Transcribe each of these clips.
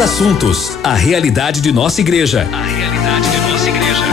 os assuntos, a realidade de nossa igreja. A realidade de nossa igreja.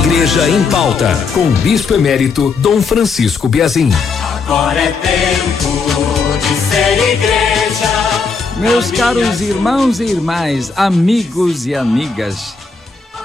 Igreja em pauta, com o Bispo Emérito Dom Francisco Biazin. Agora é tempo de ser igreja. Meus caros irmãos e irmãs, amigos e amigas,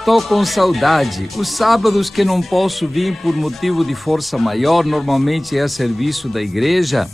tô com saudade. Os sábados que não posso vir por motivo de força maior, normalmente é a serviço da igreja,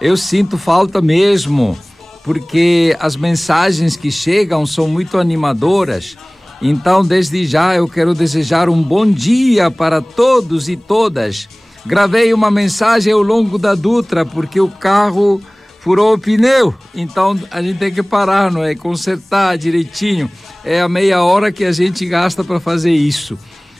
eu sinto falta mesmo porque as mensagens que chegam são muito animadoras. Então, desde já, eu quero desejar um bom dia para todos e todas. Gravei uma mensagem ao longo da Dutra, porque o carro furou o pneu. Então, a gente tem que parar, não é? Consertar direitinho. É a meia hora que a gente gasta para fazer isso.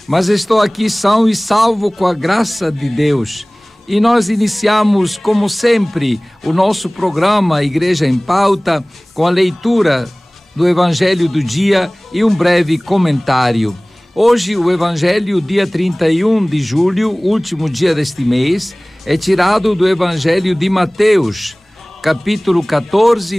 Mas estou aqui são e salvo com a graça de Deus. E nós iniciamos, como sempre, o nosso programa Igreja em Pauta com a leitura do Evangelho do dia e um breve comentário. Hoje, o Evangelho, dia 31 de julho, último dia deste mês, é tirado do Evangelho de Mateus, capítulo 14,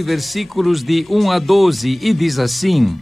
versículos de 1 a 12, e diz assim: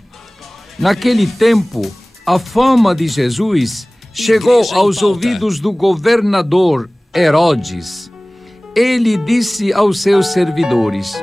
Naquele tempo, a fama de Jesus chegou aos ouvidos do governador Herodes. Ele disse aos seus servidores: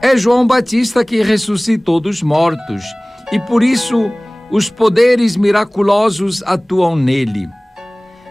É João Batista que ressuscitou dos mortos, e por isso os poderes miraculosos atuam nele.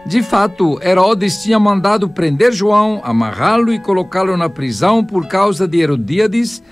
De fato, Herodes tinha mandado prender João, amarrá-lo e colocá-lo na prisão por causa de Herodíades,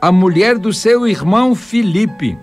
a mulher do seu irmão Filipe.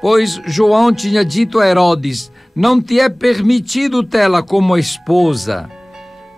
Pois João tinha dito a Herodes: Não te é permitido tê-la como esposa.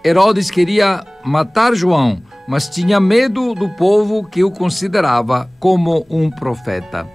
Herodes queria matar João, mas tinha medo do povo que o considerava como um profeta.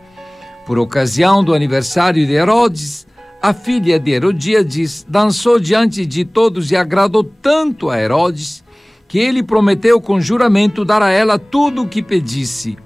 Por ocasião do aniversário de Herodes, a filha de Herodíades dançou diante de todos e agradou tanto a Herodes que ele prometeu com juramento dar a ela tudo o que pedisse.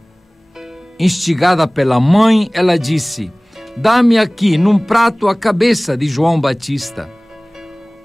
Instigada pela mãe, ela disse: Dá-me aqui num prato a cabeça de João Batista.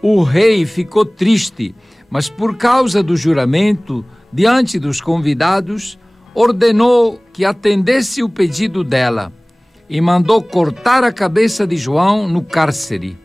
O rei ficou triste, mas por causa do juramento, diante dos convidados, ordenou que atendesse o pedido dela e mandou cortar a cabeça de João no cárcere.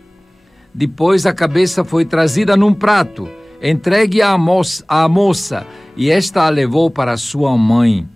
Depois a cabeça foi trazida num prato, entregue à moça, à moça e esta a levou para sua mãe.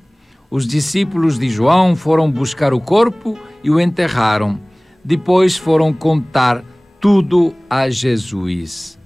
Os discípulos de João foram buscar o corpo e o enterraram. Depois foram contar tudo a Jesus.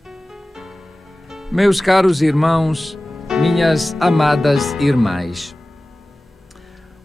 Meus caros irmãos, minhas amadas irmãs,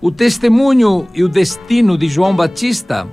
o testemunho e o destino de João Batista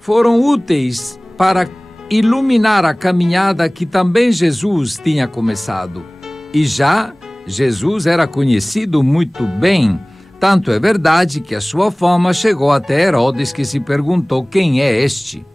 foram úteis para iluminar a caminhada que também Jesus tinha começado. E já Jesus era conhecido muito bem. Tanto é verdade que a sua fama chegou até Herodes, que se perguntou quem é este.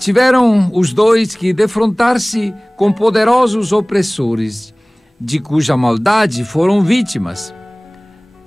Tiveram os dois que defrontar-se com poderosos opressores, de cuja maldade foram vítimas.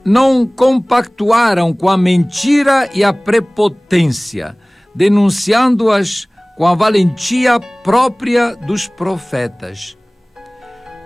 Não compactuaram com a mentira e a prepotência, denunciando-as com a valentia própria dos profetas.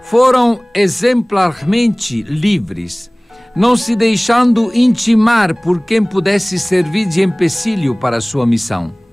Foram exemplarmente livres, não se deixando intimar por quem pudesse servir de empecilho para sua missão.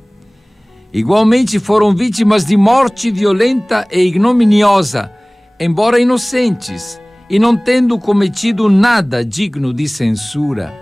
Igualmente foram vítimas de morte violenta e ignominiosa, embora inocentes, e não tendo cometido nada digno de censura.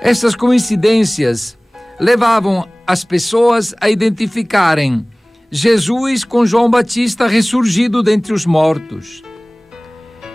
Essas coincidências levavam as pessoas a identificarem Jesus com João Batista ressurgido dentre os mortos.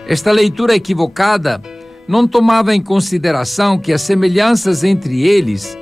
Esta leitura equivocada não tomava em consideração que as semelhanças entre eles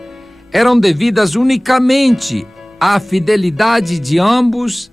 eram devidas unicamente à fidelidade de ambos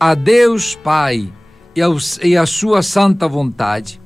a Deus Pai e, à sua santa vontade.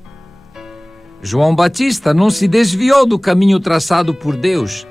João Batista não se desviou do caminho traçado por Deus,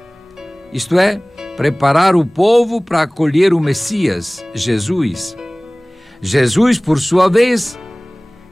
isto é, preparar o povo para acolher o Messias, Jesus. Jesus, por sua vez,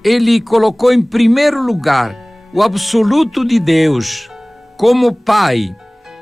ele colocou em primeiro lugar o absoluto de Deus como Pai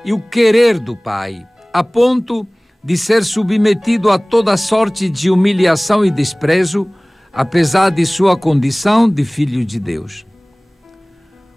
e o querer do Pai, a ponto de ser submetido a toda sorte de humilhação e desprezo, apesar de sua condição de filho de Deus.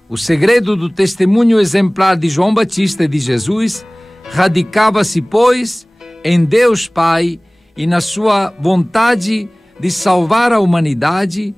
O segredo do testemunho exemplar de João Batista e de Jesus radicava-se, pois, em Deus Pai e na sua vontade de salvar a humanidade,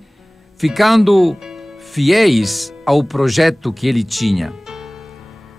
ficando fiéis ao projeto que ele tinha.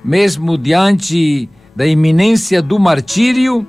Mesmo diante da iminência do martírio,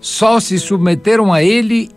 só se submeteram a ele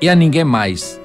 e a ninguém mais.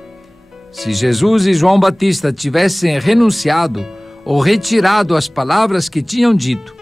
Se Jesus e João Batista tivessem renunciado ou retirado as palavras que tinham dito,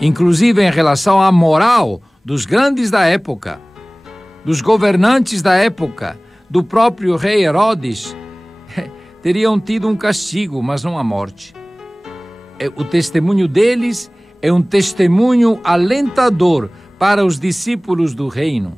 inclusive em relação à moral dos grandes da época, dos governantes da época, do próprio rei Herodes, teriam tido um castigo, mas não a morte. É, o testemunho deles é um testemunho alentador para os discípulos do reino.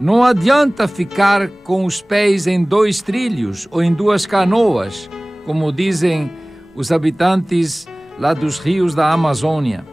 Não adianta ficar com os pés em dois trilhos ou em duas canoas, como dizem os habitantes lá dos rios da Amazônia.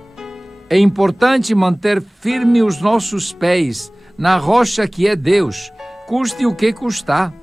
É importante manter firme os nossos pés na rocha que é Deus, custe o que custar.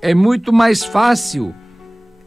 É muito mais fácil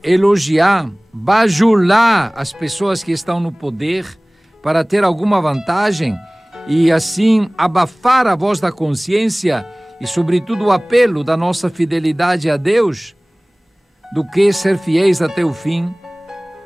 elogiar, bajular as pessoas que estão no poder para ter alguma vantagem e assim abafar a voz da consciência e, sobretudo, o apelo da nossa fidelidade a Deus, do que ser fiéis até o fim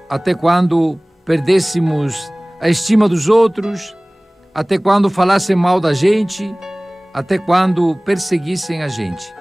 até quando perdêssemos a estima dos outros, até quando falassem mal da gente, até quando perseguissem a gente.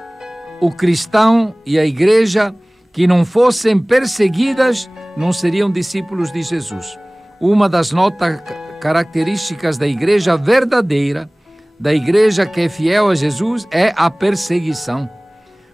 O cristão e a igreja que não fossem perseguidas não seriam discípulos de Jesus. Uma das notas características da igreja verdadeira, da igreja que é fiel a Jesus, é a perseguição.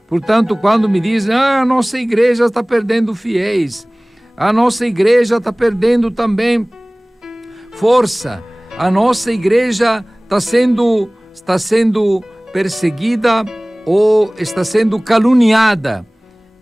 Portanto, quando me dizem, ah, a nossa igreja está perdendo fiéis, a nossa igreja está perdendo também força. A nossa igreja está sendo, está sendo perseguida ou está sendo caluniada.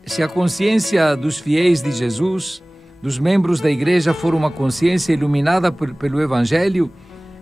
Se a consciência dos fiéis de Jesus, dos membros da igreja, for uma consciência iluminada por, pelo Evangelho,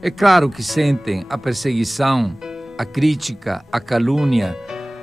é claro que sentem a perseguição, a crítica, a calúnia,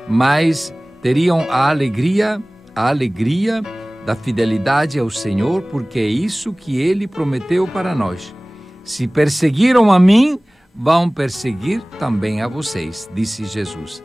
mas teriam a alegria, a alegria da fidelidade ao Senhor, porque é isso que ele prometeu para nós. Se perseguiram a mim, vão perseguir também a vocês, disse Jesus.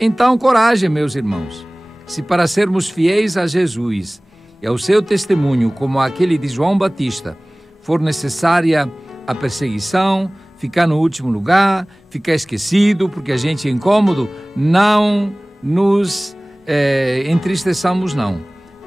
Então, coragem, meus irmãos. Se para sermos fiéis a Jesus e ao seu testemunho, como aquele de João Batista, for necessária a perseguição, ficar no último lugar, ficar esquecido porque a gente é incômodo, não nos é, entristeçamos, não.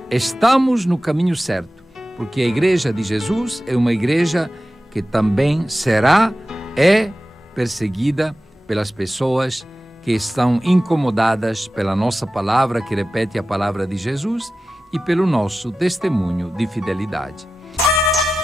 Estamos no caminho certo, porque a igreja de Jesus é uma igreja que também será, é perseguida pelas pessoas que estão incomodadas pela nossa palavra, que repete a palavra de Jesus, e pelo nosso testemunho de fidelidade.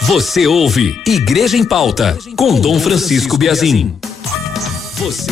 Você ouve Igreja em Pauta, com Dom Francisco Biazin. Você.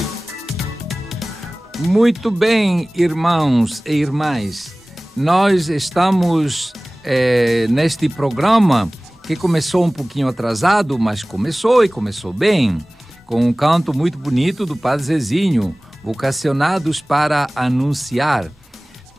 Muito bem, irmãos e irmãs nós estamos é, neste programa que começou um pouquinho atrasado, mas começou e começou bem, com um canto muito bonito do Padre Zezinho, vocacionados para anunciar.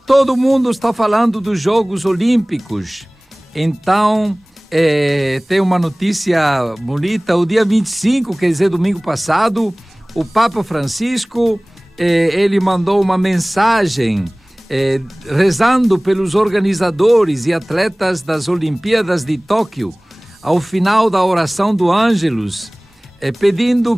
Todo mundo está falando dos Jogos Olímpicos, então é, tem uma notícia bonita. O dia 25, quer dizer, domingo passado, o Papa Francisco é, ele mandou uma mensagem é, rezando pelos organizadores e atletas das Olimpíadas de Tóquio, ao final da oração do Ângelus, é, pedindo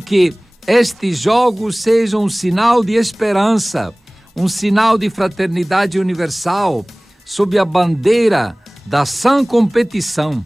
que estes jogos sejam um sinal de esperança, um sinal de fraternidade universal, sob a bandeira da sã competição.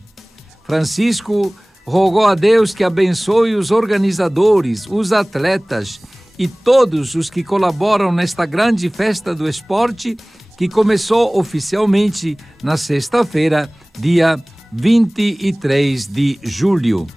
Francisco rogou a Deus que abençoe os organizadores, os atletas e todos os que colaboram nesta grande festa do esporte que começou oficialmente na sexta-feira, dia 23 de julho.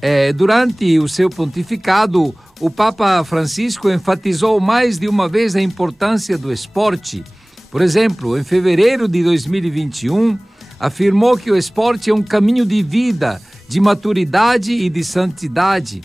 É, durante o seu pontificado, o Papa Francisco enfatizou mais de uma vez a importância do esporte. Por exemplo, em fevereiro de 2021, afirmou que o esporte é um caminho de vida, de maturidade e de santidade.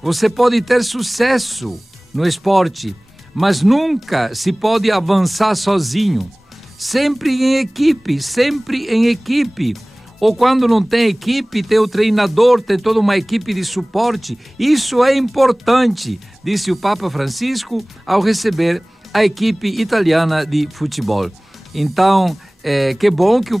Você pode ter sucesso no esporte, mas nunca se pode avançar sozinho. Sempre em equipe, sempre em equipe. Ou quando não tem equipe, tem o treinador, tem toda uma equipe de suporte. Isso é importante, disse o Papa Francisco ao receber a equipe italiana de futebol. Então, é, que bom que o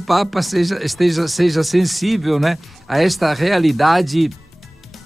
Papa seja, esteja, seja sensível né, a esta realidade,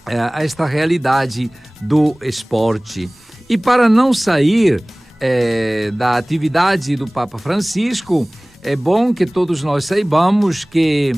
é, a esta realidade do esporte. E para não sair é, da atividade do Papa Francisco, é bom que todos nós saibamos que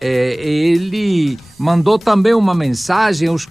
é, ele mandou também uma mensagem aos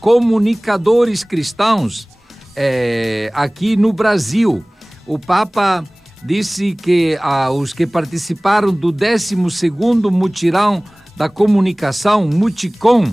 comunicadores cristãos é, aqui no Brasil. O Papa disse que ah, os que participaram do 12º mutirão da comunicação, Muticom,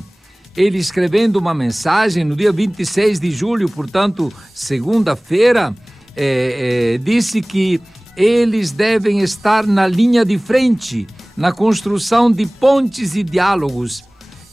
ele escrevendo uma mensagem no dia 26 de julho, portanto, segunda-feira, é, é, disse que eles devem estar na linha de frente na construção de pontes e diálogos.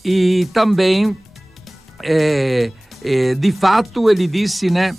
E também, é, é, de fato, ele disse, né?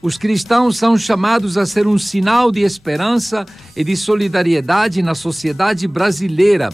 Os cristãos são chamados a ser um sinal de esperança e de solidariedade na sociedade brasileira,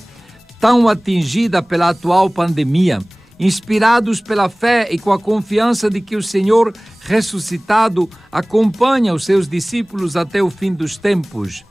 tão atingida pela atual pandemia. Inspirados pela fé e com a confiança de que o Senhor ressuscitado acompanha os seus discípulos até o fim dos tempos.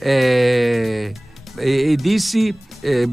É, e, disse, é,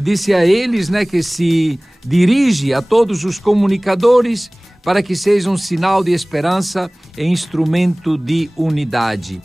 disse a eles né, que se dirige a todos os comunicadores para que seja um sinal de esperança e instrumento de unidade.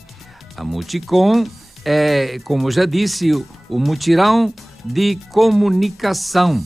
A Multicom é, como já disse, o, mutirão de comunicação.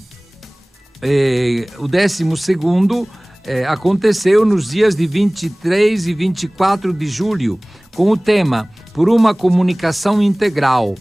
É, o 12 segundo é, aconteceu nos dias de 23 e 24 de julho, com o tema Por uma comunicação integral,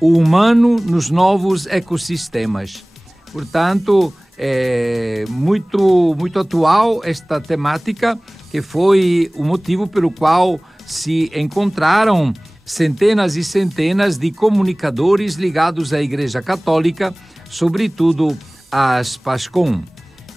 o humano nos novos ecossistemas. Portanto, é muito, muito atual esta temática, que foi o motivo pelo qual se encontraram centenas e centenas de comunicadores ligados à Igreja Católica, sobretudo às PASCOM.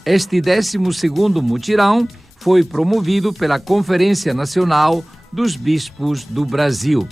Este 12 mutirão foi promovido pela Conferência Nacional dos Bispos do Brasil.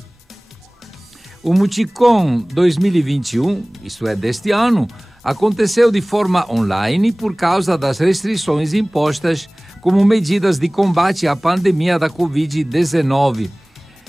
O Muticom 2021, isto é, deste ano, aconteceu de forma online por causa das restrições impostas como medidas de combate à pandemia da Covid-19.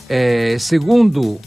É, segundo,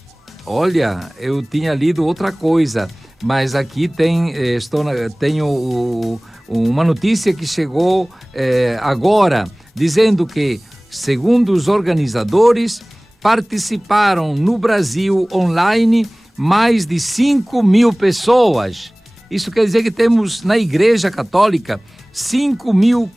olha, eu tinha lido outra coisa, mas aqui tem, é, estou tenho uma notícia que chegou é, agora, dizendo que, segundo os organizadores, participaram no Brasil online mais de 5 mil pessoas. Isso quer dizer que temos na Igreja Católica 5 mil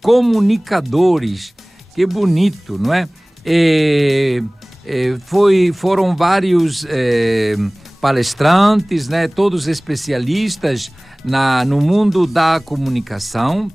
comunicadores. Que bonito, não é? E, e foi, foram vários é, palestrantes, né, todos especialistas na, no mundo da comunicação.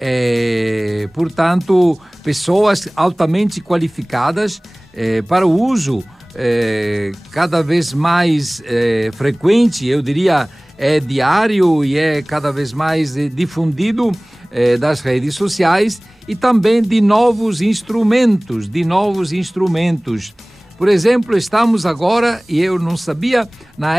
É, portanto, pessoas altamente qualificadas é, para o uso é, cada vez mais é, frequente, eu diria é diário e é cada vez mais é, difundido é, das redes sociais e também de novos instrumentos, de novos instrumentos. Por exemplo, estamos agora, e eu não sabia, na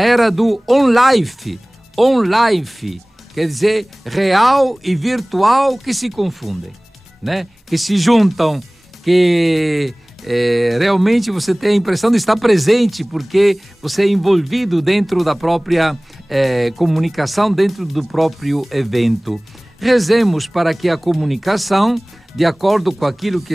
era do on-life. On-life, quer dizer, real e virtual que se confundem, né? Que se juntam, que é, realmente você tem a impressão de estar presente, porque você é envolvido dentro da própria é, comunicação, dentro do próprio evento. Rezemos para que a comunicação, de acordo com aquilo que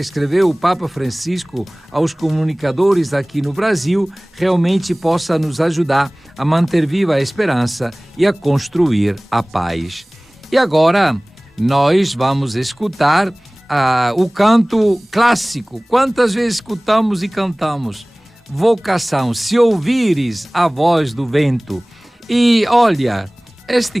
escreveu o Papa Francisco aos comunicadores aqui no Brasil, realmente possa nos ajudar a manter viva a esperança e a construir a paz. E agora nós vamos escutar ah, o canto clássico. Quantas vezes escutamos e cantamos? Vocação, se ouvires a voz do vento. E olha, este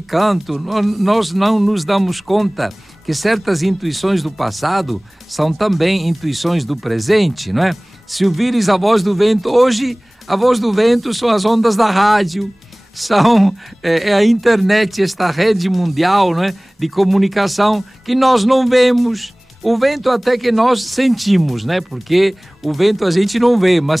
canto, nós não nos damos conta que certas intuições do passado são também intuições do presente, não é? Se ouvires a voz do vento, hoje a voz do vento são as ondas da rádio, são é, é a internet, esta rede mundial não é, de comunicação que nós não vemos, o vento até que nós sentimos, né? Porque o vento a gente não vê, mas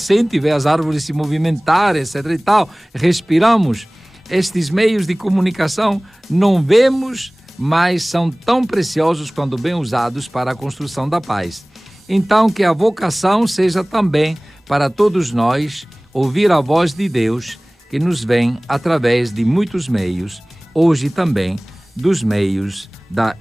sente, vê as árvores se movimentar, etc e tal, respiramos. estes meios de comunicação não vemos, mas são tão preciosos quando bem usados para a construção da paz. Então, que a vocação seja também para todos nós ouvir a voz de Deus que nos vem através de muitos meios, hoje também dos meios da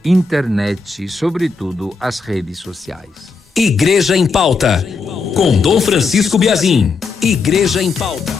internet, sobretudo as redes sociais. Igreja em Pauta, com Dom Francisco Biazin. Igreja em Pauta.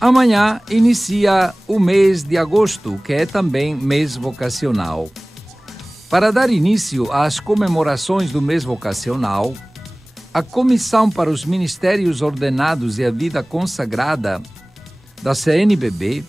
Amanhã inicia o mês de agosto, que é também mês vocacional. Para dar início às comemorações do mês vocacional, a Comissão para os Ministérios Ordenados e a Vida Consagrada da CNBB,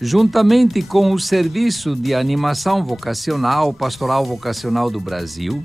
juntamente com o Serviço de Animação Vocacional Pastoral Vocacional do Brasil,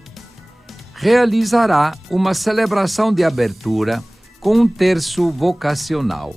realizará uma celebração de abertura com um terço vocacional.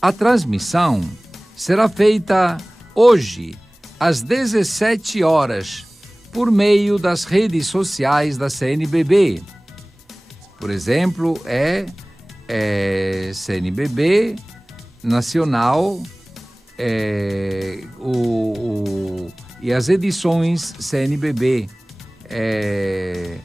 A transmissão será feita hoje, às 17 horas, por meio das redes sociais da CNBB. Por exemplo, é, é CNBB Nacional é, o, o, e as edições CNBB. É,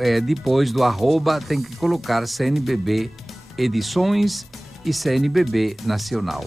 é, depois do arroba tem que colocar CNBB Edições e CNBB Nacional.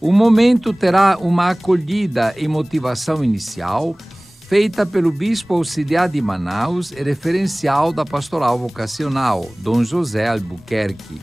O momento terá uma acolhida e motivação inicial feita pelo Bispo Auxiliar de Manaus e referencial da Pastoral Vocacional, Dom José Albuquerque.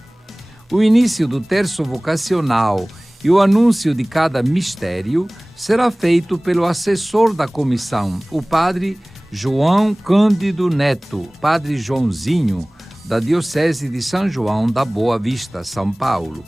O início do terço vocacional e o anúncio de cada mistério será feito pelo assessor da comissão, o Padre João Cândido Neto, Padre Joãozinho, da Diocese de São João da Boa Vista, São Paulo.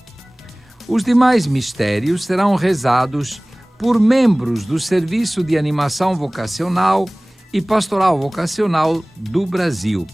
Os demais mistérios serão rezados por membros do Serviço de Animação Vocacional e Pastoral Vocacional do Brasil.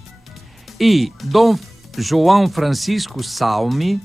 E Dom João Francisco Salme,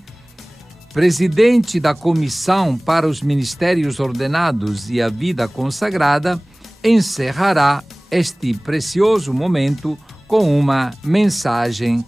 presidente da Comissão para os Ministérios Ordenados e a Vida Consagrada, encerrará este precioso momento com uma mensagem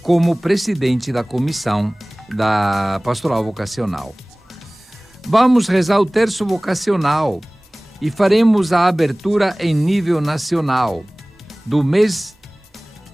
como presidente da comissão da pastoral vocacional. Vamos rezar o terço vocacional e faremos a abertura em nível nacional do mês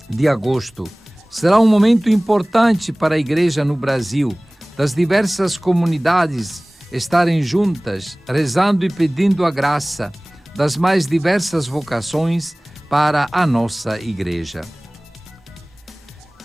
de agosto. Será um momento importante para a igreja no Brasil, das diversas comunidades estarem juntas, rezando e pedindo a graça das mais diversas vocações para a nossa igreja.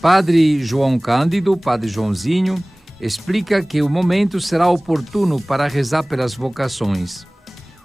Padre João Cândido, Padre Joãozinho, explica que o momento será oportuno para rezar pelas vocações.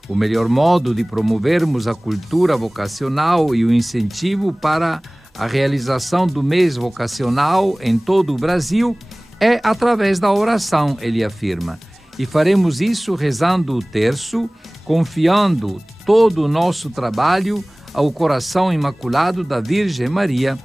O melhor modo de promovermos a cultura vocacional e o incentivo para a realização do mês vocacional em todo o Brasil é através da oração, ele afirma. E faremos isso rezando o terço, confiando todo o nosso trabalho ao coração imaculado da Virgem Maria,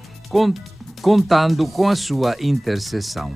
contando com a sua intercessão.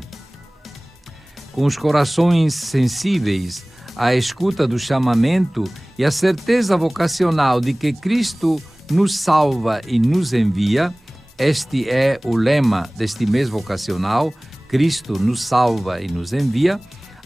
Com os corações sensíveis à escuta do chamamento e a certeza vocacional de que Cristo nos salva e nos envia, este é o lema deste mês vocacional: Cristo nos salva e nos envia.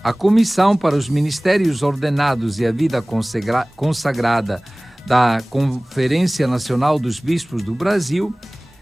A Comissão para os Ministérios Ordenados e a Vida Consagrada da Conferência Nacional dos Bispos do Brasil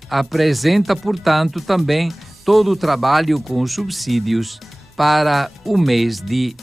apresenta, portanto, também todo o trabalho com os subsídios para o mês de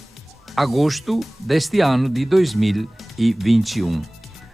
agosto deste ano de 2021.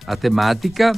A temática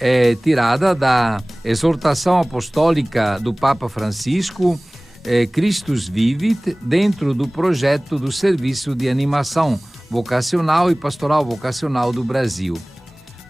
é tirada da exortação apostólica do Papa Francisco, é, Christus Vivit, dentro do projeto do Serviço de Animação Vocacional e Pastoral Vocacional do Brasil.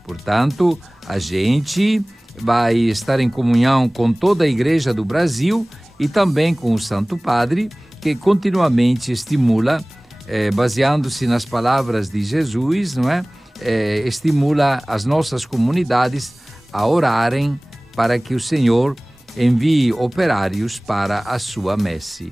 Portanto, a gente vai estar em comunhão com toda a Igreja do Brasil e também com o Santo Padre, que continuamente estimula, eh, baseando-se nas palavras de Jesus, não é? Eh, estimula as nossas comunidades a orarem para que o Senhor envie operários para a sua messe.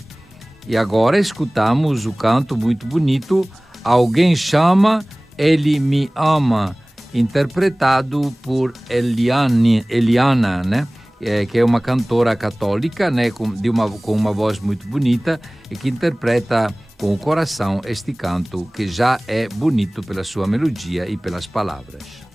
E agora escutamos o canto muito bonito Alguém chama, ele me ama interpretado por Eliane, Eliana, né? é, que é uma cantora católica, né, com, de uma, com uma voz muito bonita e que interpreta com o coração este canto que já é bonito pela sua melodia e pelas palavras.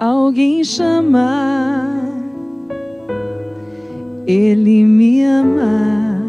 Alguém chama, ele me ama.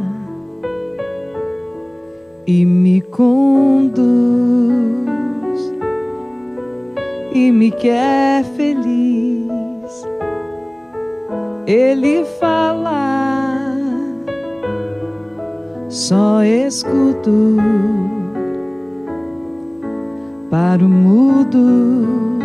E me conduz. E me quer feliz. Ele fala, só escuto. Para o mudo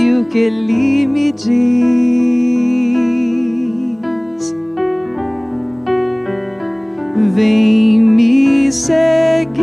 e o que ele me diz. Vem me seguir,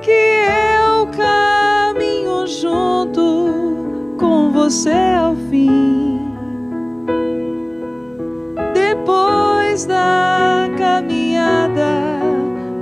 que eu caminho junto com você ao fim. Depois da caminhada,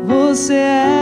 você é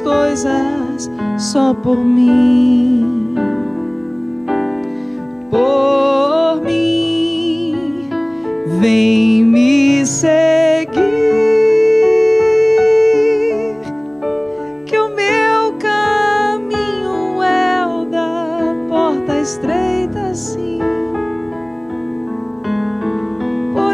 coisas só por mim.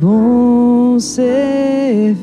Bom servir.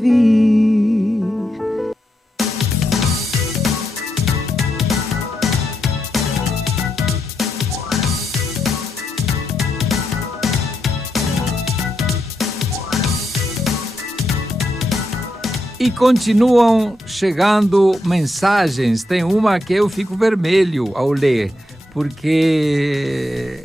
E continuam chegando mensagens. Tem uma que eu fico vermelho ao ler, porque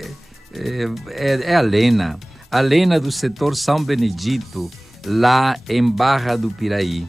é, é, é a Lena. A Lena do setor São Benedito, lá em Barra do Piraí.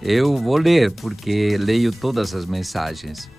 Eu vou ler, porque leio todas as mensagens.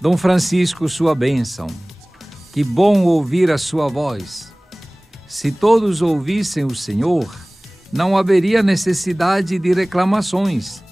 Dom Francisco, sua bênção. Que bom ouvir a sua voz. Se todos ouvissem o Senhor, não haveria necessidade de reclamações,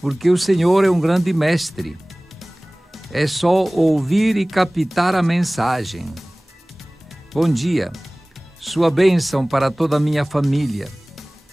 porque o Senhor é um grande mestre. É só ouvir e captar a mensagem. Bom dia, sua bênção para toda a minha família.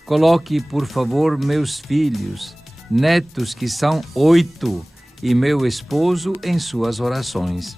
Coloque, por favor, meus filhos, netos, que são oito, e meu esposo em suas orações.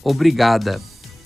Obrigada.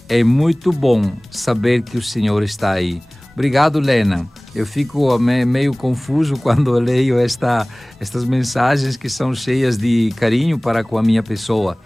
É muito bom saber que o Senhor está aí. Obrigado, Lena. Eu fico meio confuso quando leio esta, estas mensagens que são cheias de carinho para com a minha pessoa.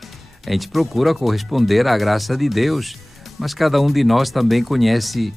A gente procura corresponder à graça de Deus, mas cada um de nós também conhece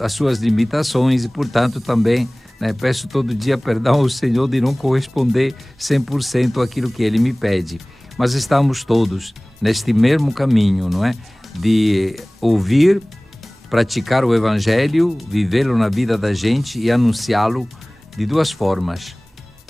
as suas limitações e, portanto, também né, peço todo dia perdão ao Senhor de não corresponder 100% àquilo que Ele me pede. Mas estamos todos neste mesmo caminho, não é? De ouvir praticar o Evangelho, vivê-lo na vida da gente e anunciá-lo de duas formas: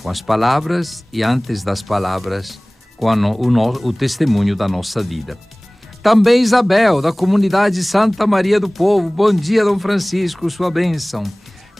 com as palavras e, antes das palavras, com no, o, no, o testemunho da nossa vida. Também Isabel, da comunidade Santa Maria do Povo. Bom dia, Dom Francisco, sua bênção.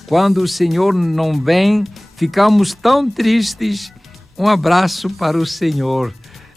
Quando o Senhor não vem, ficamos tão tristes. Um abraço para o Senhor.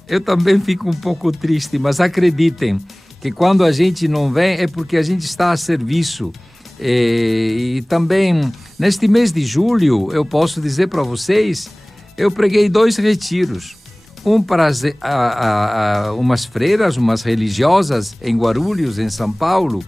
Eu também fico um pouco triste, mas acreditem, que quando a gente não vem é porque a gente está a serviço. E, e também, neste mês de julho, eu posso dizer para vocês, eu preguei dois retiros. Um para a, a, a, umas freiras, umas religiosas em Guarulhos, em São Paulo,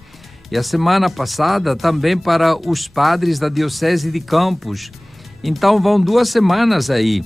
e a semana passada também para os padres da Diocese de Campos. Então vão duas semanas aí.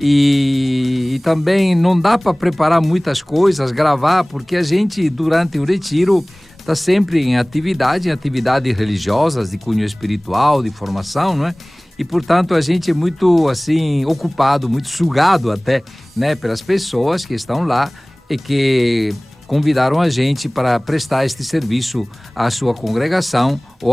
E, e também não dá para preparar muitas coisas, gravar, porque a gente, durante o retiro, está sempre em atividade, em atividades religiosas, de cunho espiritual, de formação, não é? E, portanto, a gente é muito, assim, ocupado, muito sugado até, né, pelas pessoas que estão lá e que convidaram a gente para prestar este serviço à sua congregação ou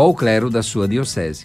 ao clero da sua diocese.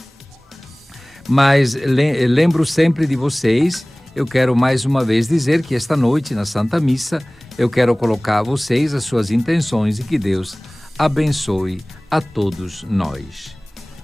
Mas le lembro sempre de vocês. Eu quero mais uma vez dizer que esta noite, na Santa Missa, eu quero colocar a vocês as suas intenções e que Deus abençoe a todos nós.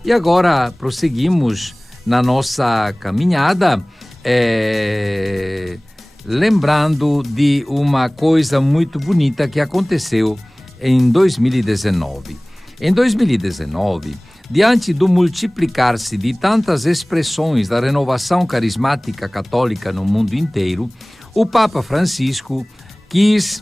E agora prosseguimos na nossa caminhada, é, lembrando de uma coisa muito bonita que aconteceu em 2019. Em 2019, diante do multiplicar-se de tantas expressões da renovação carismática católica no mundo inteiro, o Papa Francisco quis,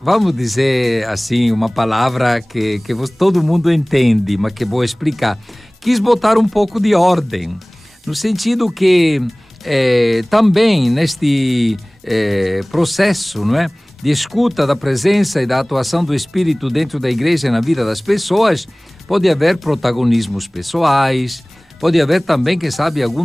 vamos dizer assim, uma palavra que, que todo mundo entende, mas que vou explicar, quis botar um pouco de ordem, no sentido que é, também neste é, processo, não é? de escuta da presença e da atuação do Espírito dentro da igreja e na vida das pessoas, pode haver protagonismos pessoais, pode haver também, quem sabe, algum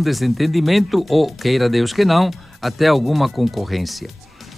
desentendimento ou, queira Deus que não, até alguma concorrência.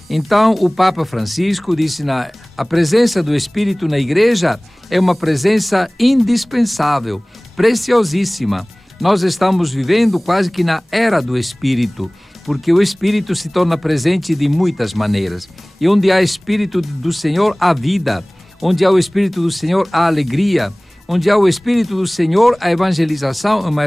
Então, o Papa Francisco disse na a presença do Espírito na igreja é uma presença indispensável, preciosíssima. Nós estamos vivendo quase que na era do Espírito porque o Espírito se torna presente de muitas maneiras. E onde há Espírito do Senhor, há vida. Onde há o Espírito do Senhor, há alegria. Onde há o Espírito do Senhor, a evangelização é uma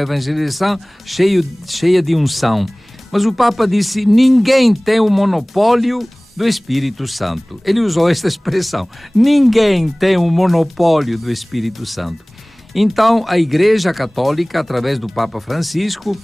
evangelização cheio, cheia de unção. Mas o Papa disse: ninguém tem o monopólio do Espírito Santo. Ele usou esta expressão: ninguém tem o monopólio do Espírito Santo. Então, a Igreja Católica, através do Papa Francisco,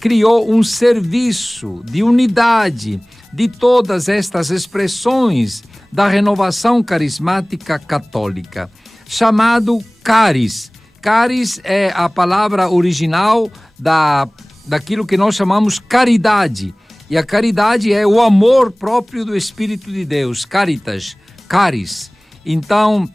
criou um serviço de unidade de todas estas expressões da renovação carismática católica, chamado Caris. Caris é a palavra original da, daquilo que nós chamamos caridade. E a caridade é o amor próprio do Espírito de Deus, caritas, caris. Então,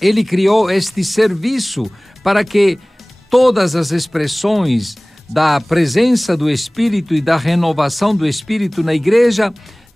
ele criou este serviço para que todas as expressões da presença do Espírito e da renovação do Espírito na igreja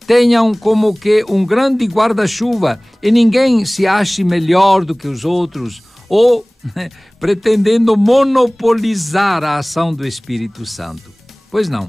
tenham como que um grande guarda-chuva e ninguém se ache melhor do que os outros ou né, pretendendo monopolizar a ação do Espírito Santo. Pois não.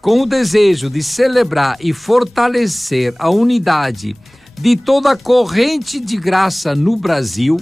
Com o desejo de celebrar e fortalecer a unidade de toda a corrente de graça no Brasil,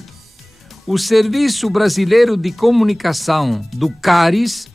o Serviço Brasileiro de Comunicação do CARIS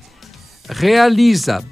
realiza,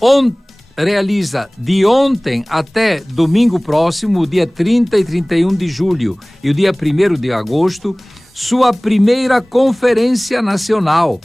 on, realiza de ontem até domingo próximo, dia 30 e 31 de julho e o dia 1 de agosto, sua primeira Conferência Nacional.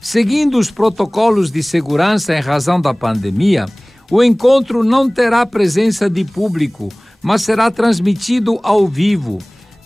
Seguindo os protocolos de segurança em razão da pandemia, o encontro não terá presença de público, mas será transmitido ao vivo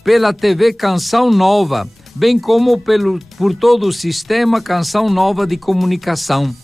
pela TV Canção Nova bem como pelo, por todo o sistema Canção Nova de Comunicação.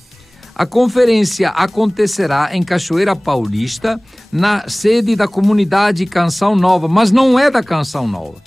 A conferência acontecerá em Cachoeira Paulista, na sede da comunidade Canção Nova, mas não é da Canção Nova.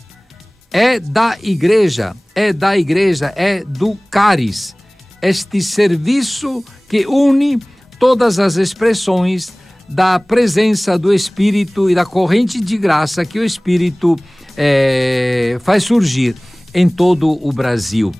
É da igreja, é da igreja, é do Caris. Este serviço que une todas as expressões da presença do Espírito e da corrente de graça que o Espírito é, faz surgir em todo o Brasil.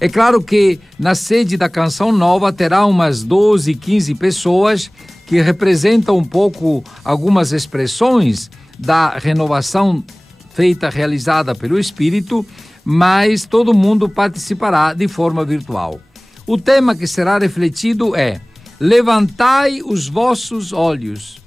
É claro que na sede da Canção Nova terá umas 12, 15 pessoas que representam um pouco algumas expressões da renovação feita, realizada pelo Espírito, mas todo mundo participará de forma virtual. O tema que será refletido é: Levantai os vossos olhos.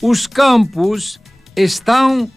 Os campos estão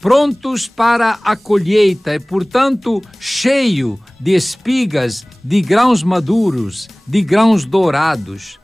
prontos para a colheita e, portanto, cheio de espigas, de grãos maduros, de grãos dourados,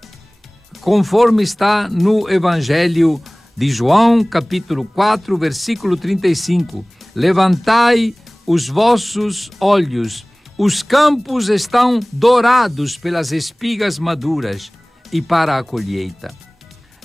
conforme está no Evangelho de João, capítulo 4, versículo 35. Levantai os vossos olhos, os campos estão dourados pelas espigas maduras e para a colheita.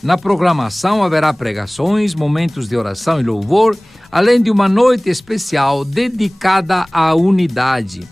Na programação haverá pregações, momentos de oração e louvor, além de uma noite especial dedicada à unidade.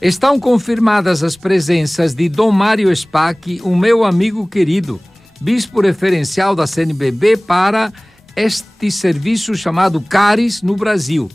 Estão confirmadas as presenças de Dom Mário Spack, o meu amigo querido, bispo referencial da CNBB para este serviço chamado CARIS no Brasil.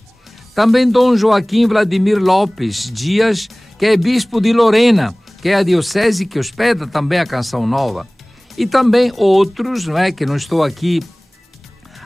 Também Dom Joaquim Vladimir Lopes Dias, que é bispo de Lorena, que é a diocese que hospeda também a Canção Nova. E também outros, não é, que não estou aqui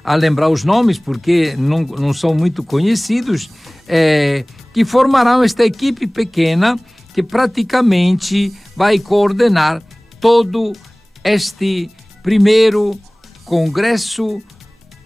a lembrar os nomes porque não, não são muito conhecidos, é, que formarão esta equipe pequena que praticamente vai coordenar todo este primeiro Congresso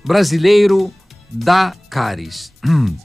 Brasileiro da Caris.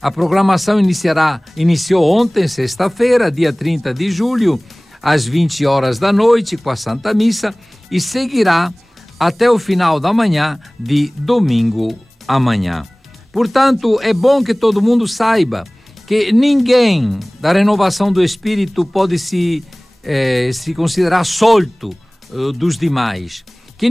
A programação iniciará, iniciou ontem, sexta-feira, dia 30 de julho, às 20 horas da noite, com a Santa Missa, e seguirá até o final da manhã de domingo amanhã. Portanto, é bom que todo mundo saiba que ninguém da renovação do espírito pode se, eh, se considerar solto uh, dos demais. Que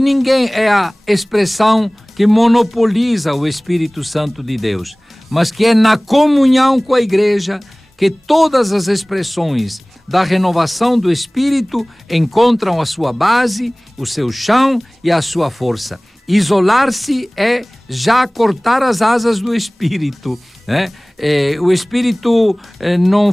ninguém é a expressão que monopoliza o Espírito Santo de Deus, mas que é na comunhão com a igreja que todas as expressões da renovação do espírito encontram a sua base, o seu chão e a sua força. Isolar-se é já cortar as asas do espírito. Né? É, o espírito é, não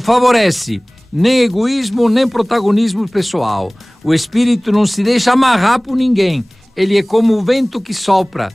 favorece nem egoísmo, nem protagonismo pessoal. O espírito não se deixa amarrar por ninguém. Ele é como o vento que sopra.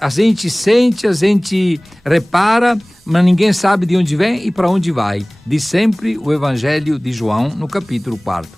A gente sente, a gente repara, mas ninguém sabe de onde vem e para onde vai. Diz sempre o Evangelho de João, no capítulo 4.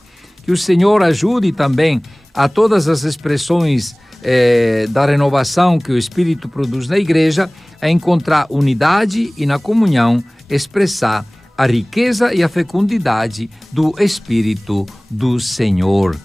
Que o Senhor ajude também a todas as expressões eh, da renovação que o Espírito produz na igreja a encontrar unidade e na comunhão expressar a riqueza e a fecundidade do Espírito do Senhor.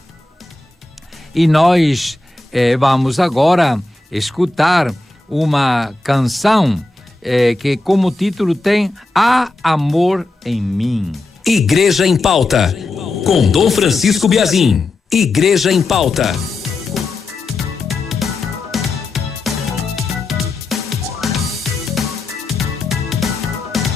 E nós eh, vamos agora escutar uma canção é, que como título tem Há Amor em Mim. Igreja em Pauta, com Dom Francisco Biazin. Igreja em Pauta.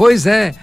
Pois é,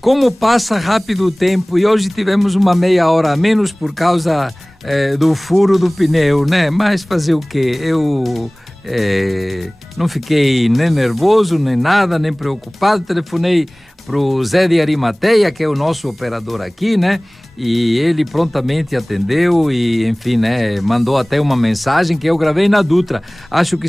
como passa rápido o tempo e hoje tivemos uma meia hora a menos por causa é, do furo do pneu, né? Mas fazer o quê? Eu é, não fiquei nem nervoso, nem nada, nem preocupado. Telefonei pro Zé de Arimateia, que é o nosso operador aqui, né? E ele prontamente atendeu e, enfim, né, mandou até uma mensagem que eu gravei na Dutra. Acho que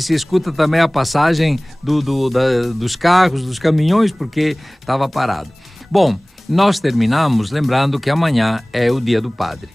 se escuta também a passagem do, do da, dos carros, dos caminhões, porque estava parado. Bom, nós terminamos lembrando que amanhã é o Dia do Padre.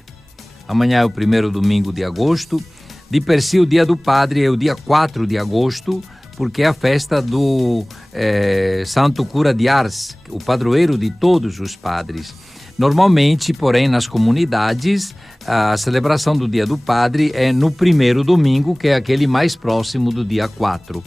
Amanhã é o primeiro domingo de agosto. De per si, o Dia do Padre é o dia 4 de agosto porque é a festa do é, Santo Cura de Ars, o padroeiro de todos os padres. Normalmente, porém, nas comunidades, a celebração do Dia do Padre é no primeiro domingo, que é aquele mais próximo do dia 4.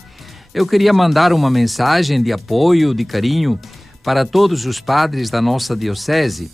Eu queria mandar uma mensagem de apoio, de carinho para todos os padres da nossa diocese,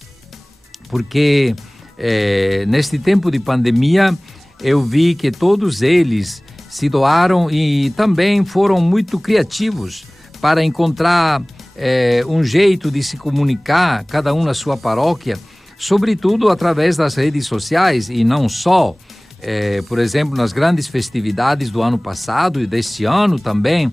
porque é, neste tempo de pandemia eu vi que todos eles se doaram e também foram muito criativos para encontrar é, um jeito de se comunicar, cada um na sua paróquia, sobretudo através das redes sociais e não só. É, por exemplo, nas grandes festividades do ano passado e deste ano também,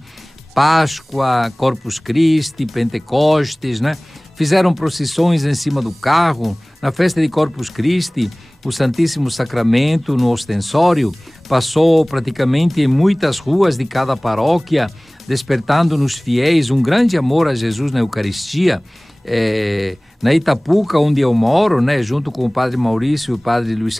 Páscoa, Corpus Christi, Pentecostes, né? Fizeram procissões em cima do carro. Na festa de Corpus Christi, o Santíssimo Sacramento no ostensório passou praticamente em muitas ruas de cada paróquia, despertando nos fiéis um grande amor a Jesus na Eucaristia. É, na Itapuca, onde eu moro, né, junto com o padre Maurício e o padre Luiz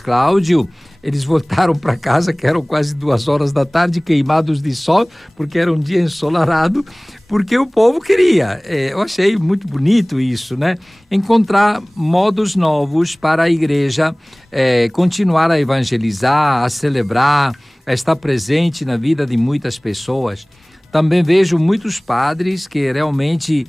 Cláudio, eles voltaram para casa, que eram quase duas horas da tarde, queimados de sol, porque era um dia ensolarado, porque o povo queria. É, eu achei muito bonito isso, né? Encontrar modos novos para a igreja é, continuar a evangelizar, a celebrar, a estar presente na vida de muitas pessoas. Também vejo muitos padres que realmente,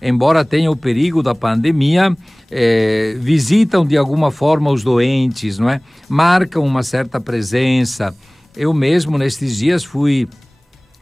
embora tenha o perigo da pandemia, é, visitam de alguma forma os doentes, não é? Marcam uma certa presença. Eu mesmo, nestes dias, fui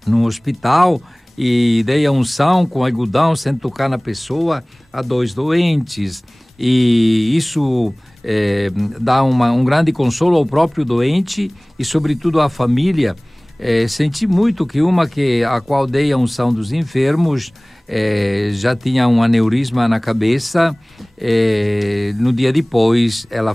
no hospital e dei a unção com algodão sem tocar na pessoa a dois doentes. E isso é, dá uma, um grande consolo ao próprio doente e, sobretudo, à família. É, senti muito que uma que a qual dei a unção dos enfermos é, já tinha um aneurisma na cabeça. É, no dia depois, ela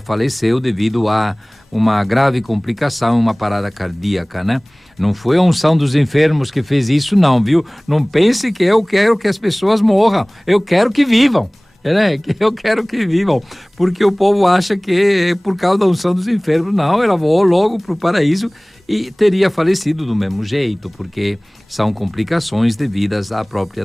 faleceu devido a uma grave complicação, uma parada cardíaca, né? Não foi a unção dos enfermos que fez isso, não, viu? Não pense que eu quero que as pessoas morram. Eu quero que vivam. Né? Eu quero que vivam, porque o povo acha que é por causa da unção dos enfermos. Não, ela voou logo para o paraíso e teria falecido do mesmo jeito, porque são complicações devidas à própria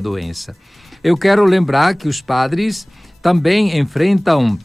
doença. Eu quero lembrar que os padres também enfrentam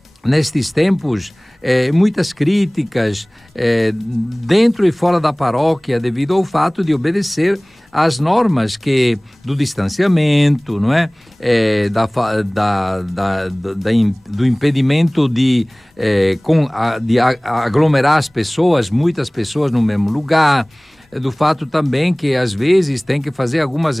nestes tempos é, muitas críticas é, dentro e fora da paróquia devido ao fato de obedecer às normas que do distanciamento, não é, é da, da, da, da, do impedimento de, é, com, de aglomerar as pessoas, muitas pessoas no mesmo lugar, do fato também que às vezes tem que fazer algumas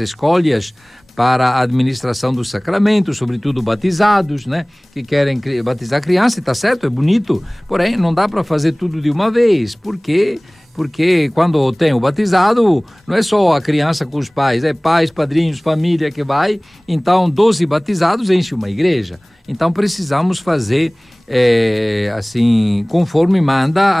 escolhas para a administração dos sacramentos, sobretudo batizados, né? Que querem batizar criança, está certo, é bonito, porém não dá para fazer tudo de uma vez, porque porque quando tem o batizado, não é só a criança com os pais, é pais, padrinhos, família que vai, então 12 batizados enche uma igreja. Então precisamos fazer é, assim, conforme manda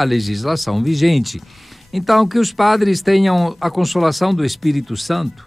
a legislação vigente. Então que os padres tenham a consolação do Espírito Santo,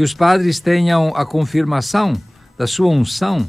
que os padres tenham a confirmação da sua unção,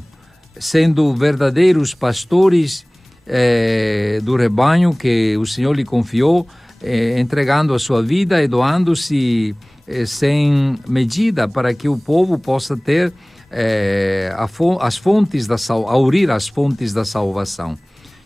sendo verdadeiros pastores eh, do rebanho que o Senhor lhe confiou, eh, entregando a sua vida e doando-se eh, sem medida para que o povo possa ter as fontes da sal, aurir as fontes da salvação.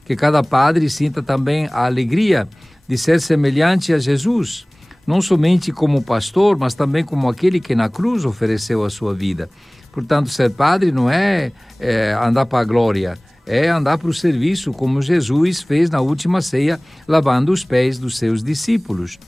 Que cada padre sinta também a alegria de ser semelhante a Jesus, não somente como pastor, mas também como aquele que na cruz ofereceu a sua vida. Portanto, ser padre não é, é andar para a glória, é andar para o serviço, como Jesus fez na última ceia, lavando os pés dos seus discípulos.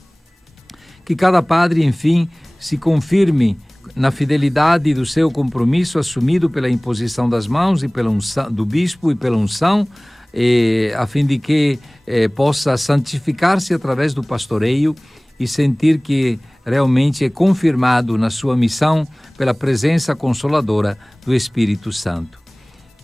Que cada padre, enfim, se confirme na fidelidade do seu compromisso assumido pela imposição das mãos e pela unção, do bispo e pela unção, eh, a fim de que eh, possa santificar-se através do pastoreio e sentir que realmente é confirmado na sua missão pela presença consoladora do Espírito Santo.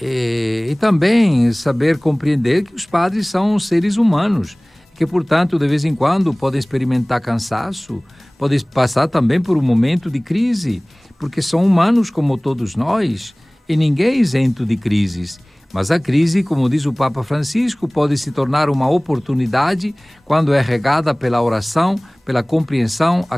E, e, também saber compreender que os padres são seres humanos, que, portanto, de vez em quando podem experimentar cansaço, podem passar também por um momento de crise, porque são humanos como todos nós e ninguém é isento de crises. Mas a crise, como diz o Papa Francisco, pode se tornar uma oportunidade quando é regada pela oração, pela compreensão, a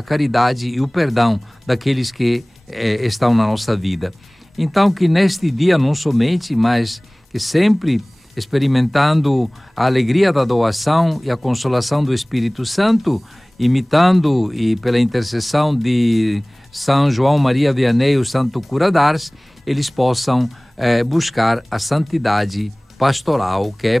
caridade e o perdão daqueles que eh, estão na nossa vida. Então, que neste dia, não somente, mas que sempre experimentando a alegria da doação e a consolação do Espírito Santo, imitando e pela intercessão de São João Maria Vianney, o Santo Cura d'Ars, eles possam é, buscar a santidade pastoral que é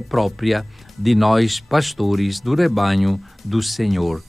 própria de nós, pastores do rebanho do Senhor.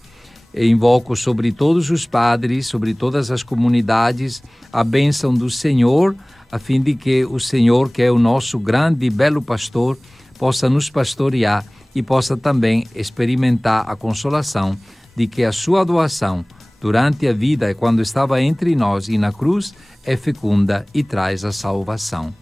Invoco sobre todos os padres, sobre todas as comunidades, a bênção do Senhor, a fim de que o Senhor, que é o nosso grande e belo pastor, possa nos pastorear e possa também experimentar a consolação de que a sua doação durante a vida, quando estava entre nós e na cruz, é fecunda e traz a salvação.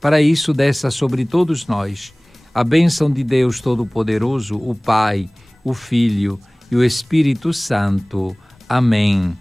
Para isso, desça sobre todos nós a bênção de Deus Todo-Poderoso, o Pai, o Filho e o Espírito Santo. Amém.